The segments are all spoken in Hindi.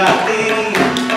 पीरा तेरी,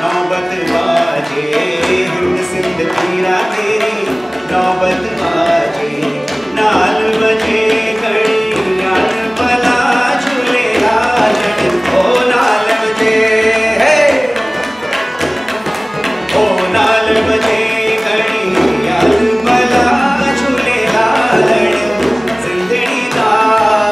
नौबत बाजे, हिंद सिंध पीरा तेरी, नौबत बाजे। नाल बजे ओ नाल बजे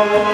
Oh.